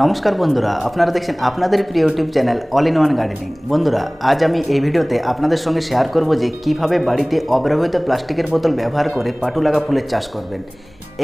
নমস্কার বন্ধুরা, আপনারা দেখছেন আপনাদের প্রিয় YouTube channel all in one gardening. বন্ধুরা, আজ আমি এই ভিডিওতে আপনাদের সঙ্গে শেয়ার করব যে কীভাবে বাড়িতে অব্যবহৃত প্লাস্টিকের বোতল ব্যবহার করে পাটু লাগা ফুলের চাষ করবেন।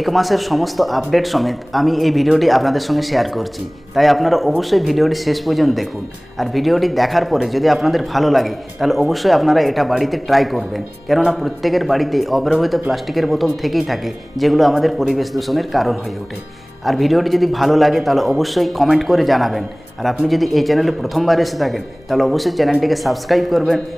এক মাসের সমস্ত আপডেট সমেত আমি এই ভিডিওটি আপনাদের সঙ্গে শেয়ার করছি। তাই আপনারা অবশ্যই ভিডিওটি শেষ পর্যন্ত দেখুন। আর ভিডিওটি দেখার পরে যদি আপনাদের ভালো লাগে, তাহলে অবশ্যই আপনারা এটা বাড়িতে ট্রাই করবেন। কেননা প্রত্যেকের বাড়িতে অব্যবহৃত প্লাস্টিকের বোতল থেকেই থাকে, যেগুলো আমাদের পরিবেশ দূষণের কারণ হয়ে ওঠে। আর ভিডিওটি যদি ভালো লাগে তাহলে অবশ্যই কমেন্ট করে জানাবেন। আর আপনি যদি এই চ্যানেলে প্রথমবার এসে থাকেন, তাহলে অবশ্যই চ্যানেলটিকে সাবস্ক্রাইব করবেন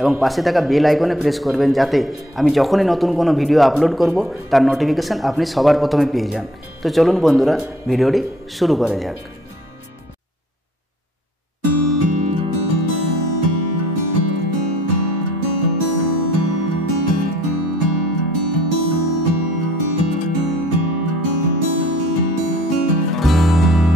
এবং পাশে থাকা বেল আইকনে প্রেস করবেন যাতে আমি যখনই নতুন কোনো ভিডিও আপলোড করব, তার নোটিফিকেশান আপনি সবার প্রথমে পেয়ে যান। তো চলুন বন্ধুরা, ভিডিওটি শুরু করা যাক।